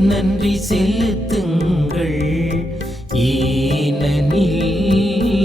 நன்றி செலுத்துங்கள். ஏனனில்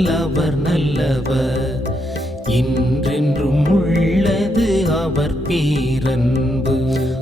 அவர் நல்லவர் இன்றென்றும் உள்ளது அவர் பேரன்பு.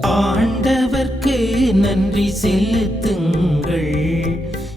ஆண்டவர்க்கு நன்றி செலுத்துங்கள்.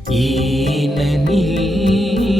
ஏனனில்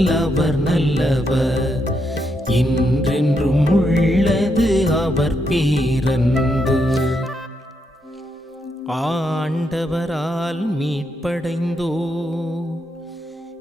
அவர் நல்லவர் இன்றென்றும் உள்ளது அவர் பேரன்பு. ஆ ஆண்டவரால் மீட்படைந்தோ?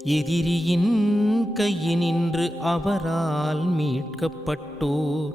எதிரியின் கையினின்று அவரால் மீட்கப்பட்டோர்.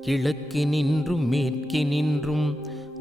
கிழக்கினின்றும் மேற்கினின்றும்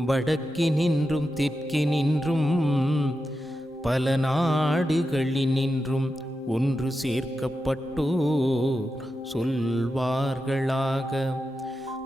வடக்கினின்றும் தெற்கினின்றும் பல நாடுகளினின்றும் ஒன்று சேர்க்கப்பட்டோர். சொல்வார்களாக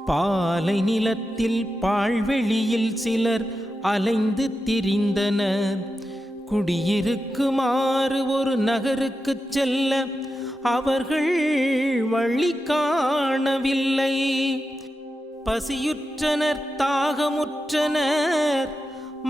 பாலை நிலத்தில் பாழ்வெளியில் சிலர் அலைந்து திரிந்தனர் குடியிருக்குமாறு ஒரு நகருக்குச் செல்ல அவர்கள் வழி காணவில்லை. பசியுற்றனர் தாகமுற்றனர்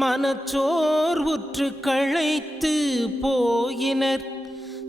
மனச்சோர்வுற்று களைத்து போயினர்.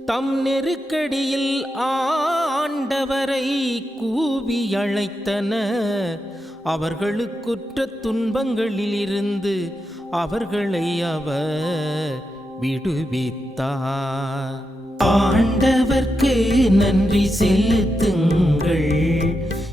தம் நெருக்கடியில் ஆண்டவரை கூவி அழைத்தனர். அவர்களுக்குற்ற துன்பங்களிலிருந்து அவர்களை அவர் விடுவித்தார். ஆண்டவர்க்கு நன்றி செலுத்துங்கள்.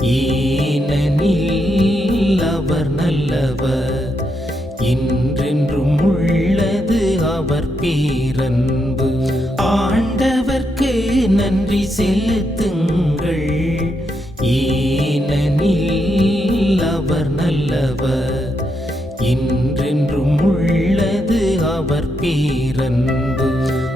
ஏனெனில் அவர் நல்லவர் என்றென்றும் உள்ளது அவர் பேரன்பு. ஆண்டவர்க்கு நன்றி செலுத்துங்கள்.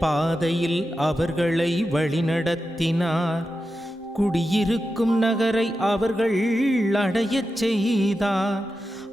பாதையில் அவர்களை வழிநடத்தினார் குடியிருக்கும் நகரை அவர்கள் அடையச் செய்தார்.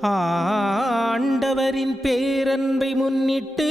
ஆண்டவரின் பேரன்பை முன்னிட்டு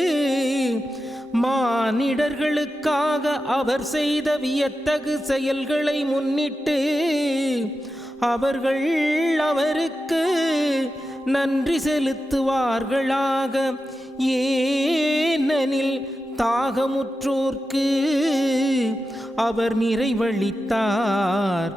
மானிடர்களுக்காக அவர் செய்த வியத்தகு செயல்களை முன்னிட்டு அவர்கள் அவருக்கு நன்றி செலுத்துவார்களாக. ஏனெனில் தாகமுற்றோர்க்கு அவர் நிறைவளித்தார்.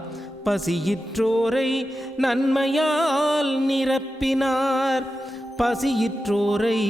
பசியிற்றோரை நன்மையால் நிரப்பினார். பசியிற்றோரை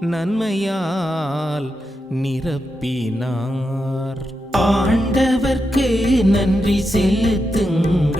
நன்மையால் நிரப்பினார். ஆண்டவர்க்கு நன்றி செலுத்துங்கள்.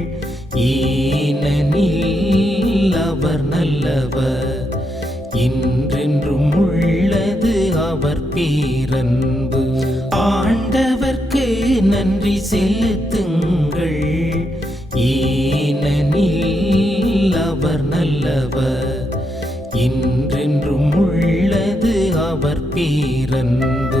என்றென்றும் உள்ளது அவர் பேரன்பு.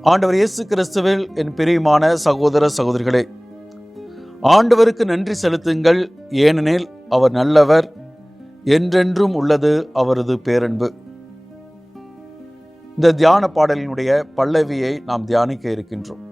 ஆண்டவர் இயேசு கிறிஸ்துவில் என் பிரியமான சகோதர சகோதரிகளே ஆண்டவருக்கு நன்றி செலுத்துங்கள். ஏனெனில் அவர் நல்லவர் என்றென்றும் உள்ளது அவரது பேரன்பு. இந்த தியான பாடலினுடைய பல்லவியை நாம் தியானிக்க இருக்கின்றோம்.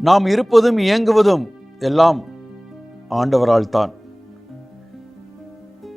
நாம் இருப்பதும் இயங்குவதும் எல்லாம் ஆண்டவரால் தான்.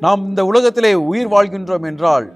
நாம் இந்த உலகத்திலே உயிர் வாழ்கின்றோம் என்றால்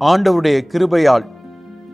ஆண்டவருடைய கிருபையால்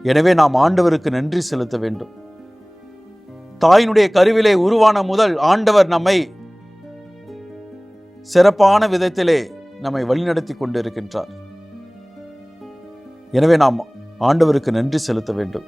எனவே நாம் ஆண்டவருக்கு நன்றி செலுத்த வேண்டும். தாயினுடைய கருவிலே உருவான முதல் ஆண்டவர் நம்மை சிறப்பான விதத்திலே நம்மை வழிநடத்தி கொண்டிருக்கின்றார். எனவே நாம் ஆண்டவருக்கு நன்றி செலுத்த வேண்டும்.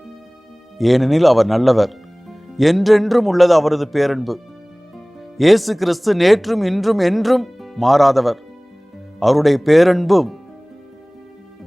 ஏனெனில் அவர் நல்லவர். என்றென்றும் உள்ளது அவரது பேரன்பு. இயேசு கிறிஸ்து நேற்றும் இன்றும் என்றும் மாறாதவர். அவருடைய பேரன்பும்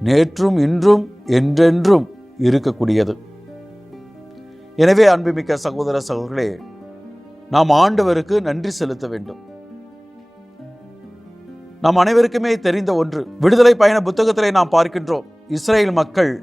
நேற்றும் இன்றும் என்றென்றும் இருக்கக்கூடியது. எனவே அன்புமிக்க சகோதர சகோதரர்களே நாம் ஆண்டவருக்கு நன்றி செலுத்த வேண்டும். நாம் அனைவருக்குமே தெரிந்த ஒன்று விடுதலை பயண புத்தகத்திலே நாம் பார்க்கின்றோம் இஸ்ரேல் மக்கள்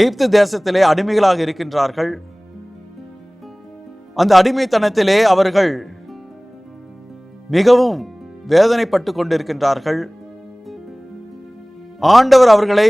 எகிப்து தேசத்திலே அடிமைகளாக இருக்கின்றார்கள். அந்த அடிமைத்தனத்திலே அவர்கள் மிகவும் வேதனைப்பட்டு கொண்டிருக்கின்றார்கள். ஆண்டவர் அவர்களை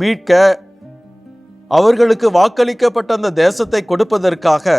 மீட்க அவர்களுக்கு வாக்களிக்கப்பட்ட அந்த தேசத்தை கொடுப்பதற்காக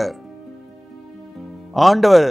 ஆண்டவர்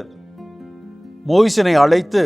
மோயிசனை அழைத்து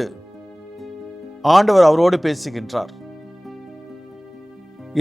ஆண்டவர் அவரோடு பேசுகின்றார்.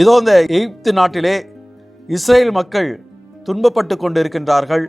இதோ இந்த எகிப்து நாட்டிலே இஸ்ரேல் மக்கள் துன்பப்பட்டு கொண்டிருக்கின்றார்கள்.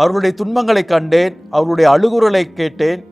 அவர்களுடைய துன்பங்களை கண்டேன் அவர்களுடைய அழுகுரலை கேட்டேன்.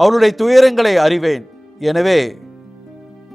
அவளுடைய துயரங்களை அறிவேன். எனவே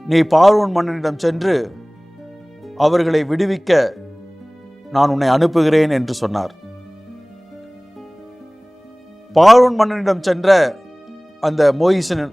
நீ பார்வன் மன்னனிடம் சென்று அவர்களை விடுவிக்க நான் உன்னை அனுப்புகிறேன் என்று சொன்னார். பார்வன் மன்னனிடம் சென்ற அந்த மோயிசன்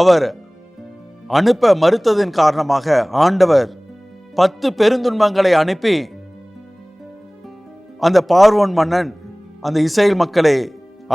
அவர் அனுப்ப மறுத்ததின் காரணமாக ஆண்டவர் பத்து பெருந்துன்பங்களை அனுப்பி அந்த பார்வோன் மன்னன் அந்த இஸ்ரேல் மக்களை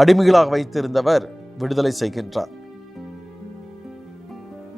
அடிமைகளாக வைத்திருந்தவர். விடுதலை செய்கின்றார்.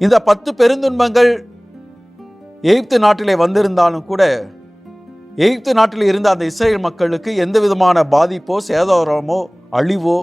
இந்த பத்து பெருந்துன்பங்கள் எகிப்து நாட்டிலே வந்திருந்தாலும் கூட எகிப்து நாட்டில் இருந்த அந்த இஸ்ரேல் மக்களுக்கு எந்த விதமான பாதிப்போ சேதாரமோ அழிவோ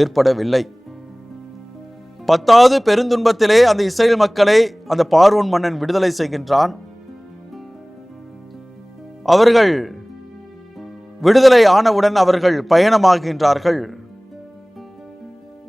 ஏற்படவில்லை. பத்தாவது பெருந்துன்பத்திலே அந்த இஸ்ரேல் மக்களை அந்த பார்வோன் மன்னன் விடுதலை செய்கின்றான். அவர்கள் விடுதலை ஆனவுடன் அவர்கள் பயணமாகின்றார்கள்.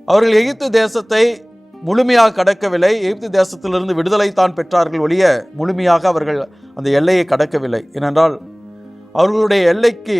அவர்கள் எகிப்து தேசத்தை முழுமையாக கடக்கவில்லை. எகிப்து தேசத்திலிருந்து விடுதலை தான் பெற்றார்கள் ஒழிய முழுமையாக அவர்கள் அந்த எல்லையை கடக்கவில்லை. ஏனென்றால் அவர்களுடைய எல்லைக்கு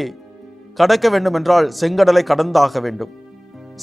கடக்க வேண்டும் என்றால் செங்கடலை கடந்தாக வேண்டும்.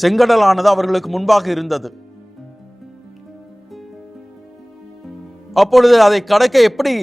செங்கடலானது அவர்களுக்கு முன்பாக இருந்தது. அப்பொழுது அதை கடக்க எப்படி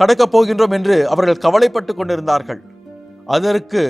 கடக்கப் போகின்றோம் என்று அவர்கள் கவலைப்பட்டு கொண்டிருந்தார்கள். அதற்கு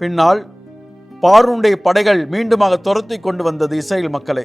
பின்னால் பார்வனுடைய படைகள் மீண்டுமாக துரத்தி கொண்டு வந்தது இஸ்ரேல் மக்களை.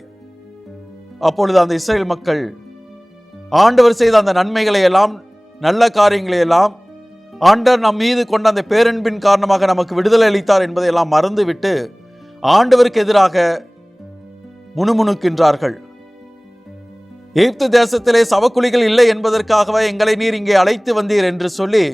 அப்பொழுது அந்த இஸ்ரேல் மக்கள் ஆண்டவர் செய்த அந்த நன்மைகளை எல்லாம் நல்ல காரியங்களை எல்லாம் ஆண்டவர் நம் மீது கொண்ட அந்த பேரன்பின் காரணமாக நமக்கு விடுதலை அளித்தார் என்பதை எல்லாம் மறந்துவிட்டு ஆண்டவருக்கு எதிராக முணுமுணுக்கின்றார்கள். எகிப்து தேசத்திலே சவக்குழிகள் இல்லை என்பதற்காகவே எங்களை நீர் இங்கே அழைத்து வந்தீர் என்று சொல்லி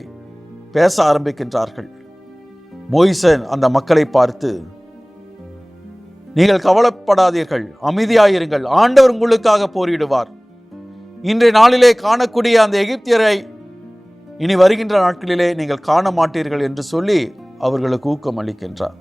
பேச ஆரம்பிக்கின்றார்கள். மோய்சன் அந்த மக்களை பார்த்து நீங்கள் கவலைப்படாதீர்கள். அமைதியாயிருங்கள். ஆண்டவர் உங்களுக்காக போரிடுவார். இன்றைய நாளிலே காணக்கூடிய அந்த எகிப்தியரை இனி வருகின்ற நாட்களிலே நீங்கள் காண மாட்டீர்கள் என்று சொல்லி அவர்களுக்கு ஊக்கம் அளிக்கின்றார்.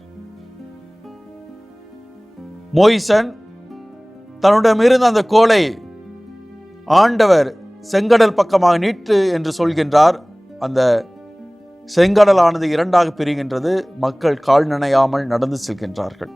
மோயிசன் தன்னிடமிருந்த அந்த கோலை ஆண்டவர் செங்கடல் பக்கமாக நீட்டு என்று சொல்கின்றார். அந்த செங்கடலானது இரண்டாக பிரிகின்றது. மக்கள் கால் நனையாமல் நடந்து செல்கின்றார்கள்.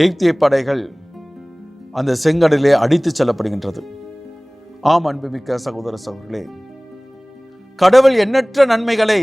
எகிப்திய படைகள் அந்த செங்கடலே அடித்து செல்லப்படுகின்றது. ஆம் அன்புமிக்க சகோதர சகோதரர்களே கடவுள் எண்ணற்ற நன்மைகளை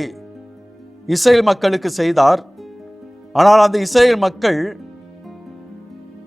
இஸ்ரேல் மக்களுக்கு செய்தார். ஆனால் அந்த இஸ்ரேல் மக்கள்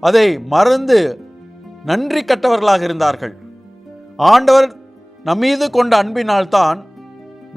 அதை மறந்து நன்றி கட்டவர்களாக இருந்தார்கள். ஆண்டவர் நம்மீது கொண்ட அன்பினால்தான்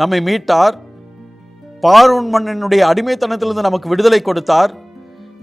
நம்மை மீட்டார். பார்வன் மன்னனுடைய அடிமைத்தனத்திலிருந்து நமக்கு விடுதலை கொடுத்தார்.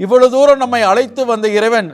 இவ்வளவு தூரம் நம்மை அழைத்து வந்த இறைவன்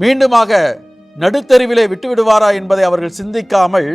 மீண்டுமாக நடுத்தெருவிலே விட்டுவிடுவாரா என்பதை அவர்கள் சிந்திக்காமல்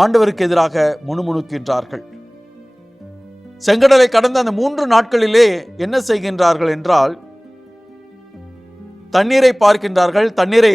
ஆண்டவருக்கு எதிராக முணுமுணுக்கின்றார்கள். செங்கடலை கடந்த அந்த மூன்று நாட்களிலே என்ன செய்கின்றார்கள் என்றால் தண்ணீரை பார்க்கின்றார்கள் தண்ணீரை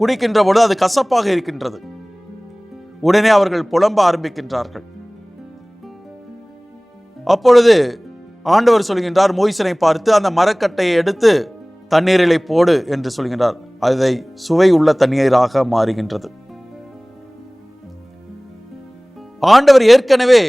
குடிக்கின்ற பொழுது அது கசப்பாக இருக்கின்றது. உடனே அவர்கள் புலம்ப ஆரம்பிக்கின்றார்கள். அப்பொழுது ஆண்டவர் சொல்கின்றார் மோய்சனை பார்த்து அந்த மரக்கட்டையை எடுத்து தண்ணீரிலே போடு என்று சொல்கின்றார். அதை சுவை உள்ள தண்ணீராக மாறுகின்றது. ஆண்டவர் ஏற்கனவே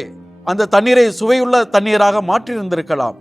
அந்த தண்ணீரை சுவையுள்ள தண்ணீராக மாற்றியிருந்திருக்கலாம்.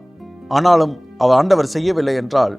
ஆனாலும் அவர் ஆண்டவர் செய்யவில்லை என்றால்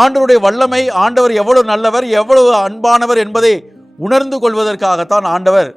ஆண்டவருடைய வல்லமை ஆண்டவர் எவ்வளவு நல்லவர் எவ்வளவு அன்பானவர் என்பதை உணர்ந்து கொள்வதற்காகத்தான் ஆண்டவர்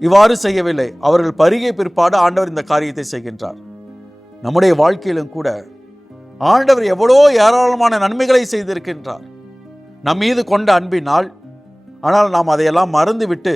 இவ்வாறு செய்யவில்லை. அவர்கள் பருகிய பிற்பாடு ஆண்டவர் இந்த காரியத்தை செய்கின்றார். நம்முடைய வாழ்க்கையிலும் கூட ஆண்டவர் எவ்வளோ ஏராளமான நன்மைகளை செய்திருக்கின்றார். நம் மீது கொண்ட அன்பினால் ஆனால் நாம் அதையெல்லாம் மறந்துவிட்டு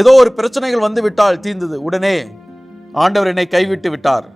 ஏதோ ஒரு பிரச்சனைகள் வந்து விட்டால் தீர்ந்தது. உடனே ஆண்டவர் என்னை கைவிட்டு விட்டார்.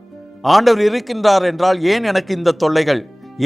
ஆண்டவர் இருக்கின்றார் என்றால் ஏன் எனக்கு இந்த தொல்லைகள்?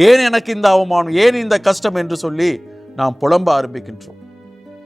ஏன் எனக்கு இந்த அவமானம்? ஏன் இந்த கஷ்டம்? என்று சொல்லி நாம் புலம்ப ஆரம்பிக்கின்றோம்.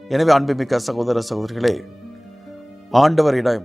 எனவே அன்புமிக்க சகோதர சகோதரிகளே ஆண்டவரிடம்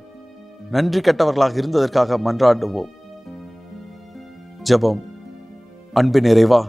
நன்றி கெட்டவர்களாக இருந்ததற்காக மன்றாடுவோம். ஜெபம். அன்பின் நிறைவா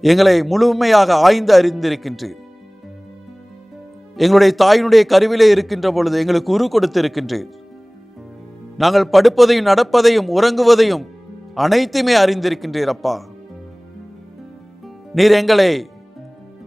எங்களை முழுமையாக ஆய்ந்து அறிந்திருக்கின்றீர். எங்களுடைய தாயினுடைய கருவிலே இருக்கின்ற பொழுது எங்களுக்கு உரு கொடுத்திருக்கின்றீர். நாங்கள் படுப்பதையும் நடப்பதையும் உறங்குவதையும் அனைத்துமே அறிந்திருக்கின்றீர் அப்பா. நீர் எங்களை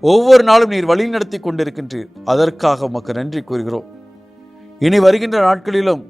ஒவ்வொரு நாளும் நீர் வழி நடத்தி கொண்டிருக்கின்றீர். அதற்காக உமக்கு நன்றி கூறுகிறோம். இனி வருகின்ற நாட்களிலும்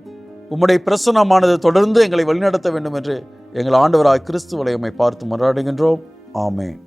உம்முடைய பிரசனமானது தொடர்ந்து எங்களை வழிநடத்த வேண்டும் என்று எங்கள் ஆண்டவராக கிறிஸ்துவலை உம்மை பார்த்து மன்றாடுகின்றோம். ஆமேன்.